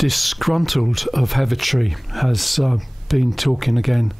disgruntled of Heavitree has uh, been talking again,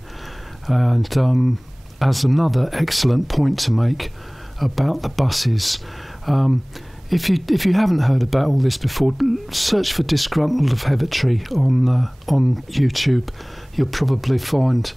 and um, as another excellent point to make about the buses. Um, if you if you haven't heard about all this before, search for disgruntled of Heavitree on uh, on YouTube. You'll probably find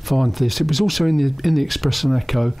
find this. It was also in the in the Express and Echo,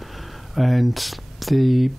and the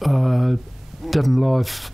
uh, Devon Live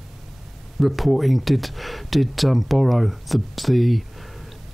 reporting did did um, borrow the the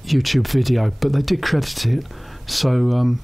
YouTube video, but they did credit it. So um,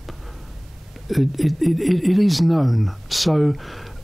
it, it, it, it is known. So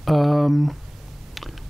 um,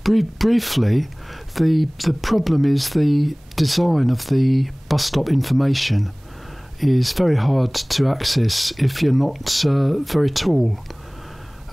briefly, the the problem is the design of the bus stop information is very hard to access if you're not uh, very tall.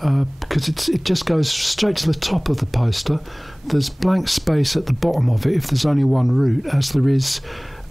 Uh, because it just goes straight to the top of the poster. There's blank space at the bottom of it if there's only one route, as there is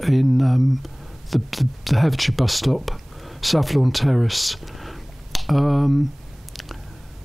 in um, the, the, the bus stop, South Lawn Terrace. Um,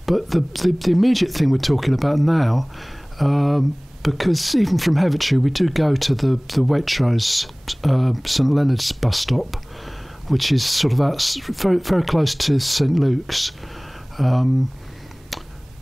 but the, the, the, immediate thing we're talking about now, um, because even from Heavitree we do go to the, the Waitrose uh, St Leonard's bus stop, which is sort of out, very, very close to St Luke's. Um,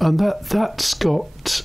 and that that's got,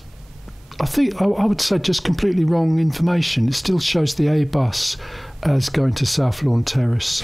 I think I, I, would say just completely wrong information. It still shows the A bus as going to South Lawn Terrace.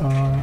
Uh,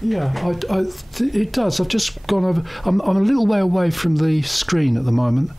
yeah, I, I, it does. I've just gone over. I'm, I'm a little way away from the screen at the moment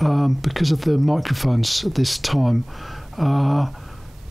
um, because of the microphones at this time. Uh,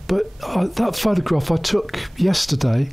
but uh, that photograph I took yesterday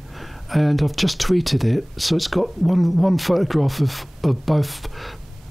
and I've just tweeted it. So it's got one one photograph of of both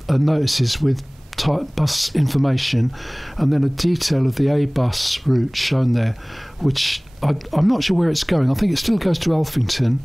uh, notices with type bus information, and then a detail of the A bus route shown there, which I, am not sure where it's going. I think it still goes to Alphington,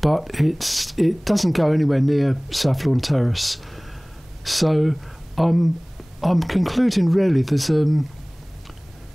but it's it doesn't go anywhere near South Lawn Terrace. So I'm I'm concluding really there's um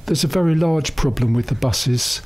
there's a very large problem with the buses,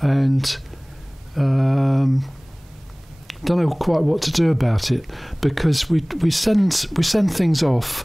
and um, don't know quite what to do about it because we we send we send things off,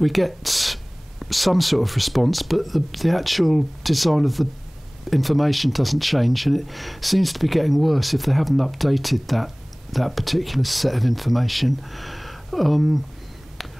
we get some sort of response, but the, the actual design of the information doesn't change, and it seems to be getting worse if they haven't updated that that particular set of information. Um,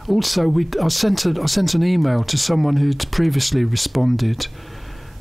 also, we I sent a, I sent an email to someone who'd previously responded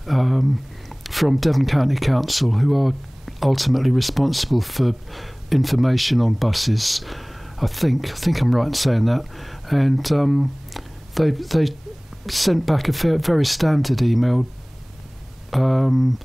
um, from Devon County Council, who are ultimately responsible for information on buses. I think I think I'm right in saying that, and um, they they sent back a fair, very standard email. Um,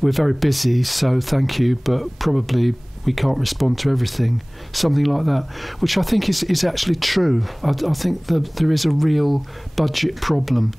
we're very busy, so thank you, but probably we can't respond to everything. Something like that, which I think is, is actually true. I, I think that there is a real budget problem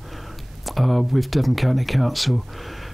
uh, with Devon County Council.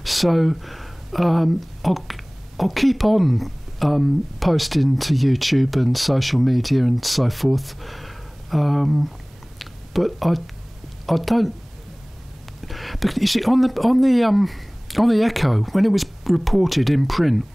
So um, I'll, I'll keep on um, posting to YouTube and social media and so forth. Um, but I, I don't. Because you see, on the on the um, on the Echo, when it was reported in print,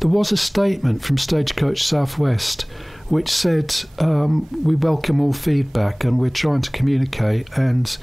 there was a statement from Stagecoach Southwest which said um, we welcome all feedback and we're trying to communicate and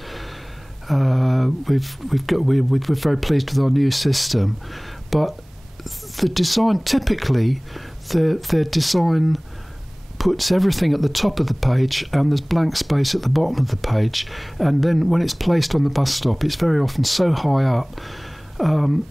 uh, we've we've got we're, we're very pleased with our new system but the design typically their their design puts everything at the top of the page and there's blank space at the bottom of the page. And then when it's placed on the bus stop it's very often so high up um,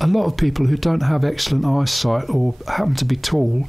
a lot of people who don't have excellent eyesight or happen to be tall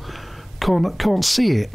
can't can't see it.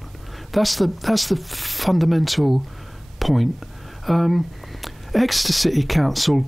That's the that's the fundamental point. Um, Exeter City Council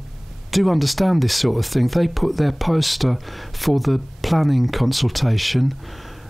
do understand this sort of thing. They put their poster for the planning consultation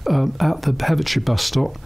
um, at the Heavitree bus stop.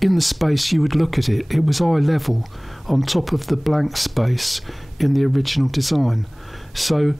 In the space you would look at it, it was eye level on top of the blank space in the original design. So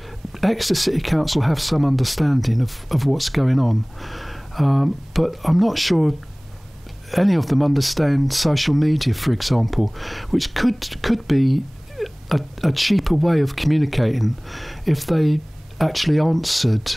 Exeter City Council have some understanding of, of what's going on. Um, but I'm not sure any of them understand social media, for example, which could could be a, a cheaper way of communicating if they actually answered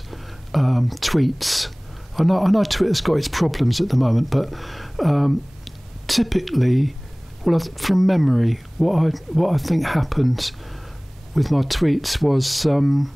um, tweets. I know, I know Twitter's got its problems at the moment, but um, typically, well, from memory, what I what I think happened with my tweets was um,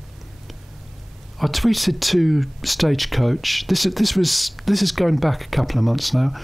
I tweeted to Stagecoach. This this was this is going back a couple of months now.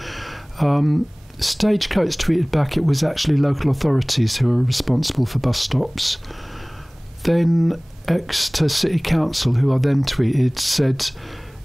Um, Stagecoach tweeted back it was actually local authorities who were responsible for bus stops. Then Exeter City Council, who I then tweeted, said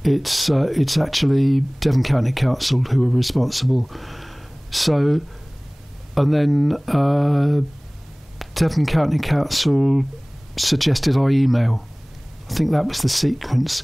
it's uh, it's actually Devon County Council who are responsible. So, and then uh, Devon County Council suggested I email. I think that was the sequence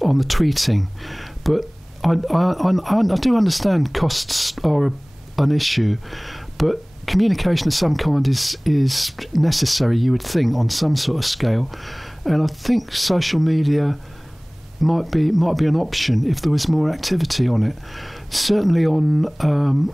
on the tweeting, but I I, I, I do understand costs are a, an issue, but communication of some kind is is necessary. You would think on some sort of scale, and I think social media might be might be an option if there was more activity on it. Certainly on um,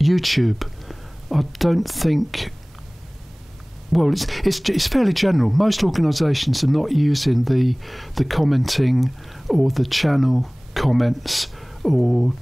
YouTube, I don't think. Well, it's, it's it's fairly general. Most organisations are not using the the commenting or the channel comments or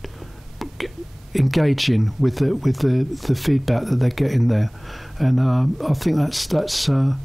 engaging with the with the, the feedback that they're getting there, and um, I think that's that's uh,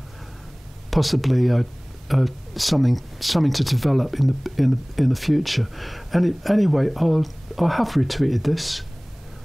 possibly a, a something something to develop in the in the in the future. And anyway, I'll I have retweeted this.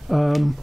Um,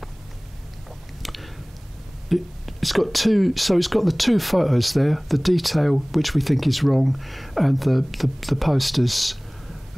it, it's got two, so it's got the two photos there, the detail which we think is wrong, and the the, the posters.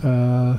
Uh,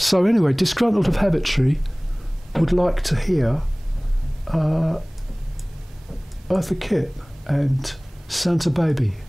so anyway, disgruntled of Heavitree would like to hear uh, Eartha Kitt and Santa Baby.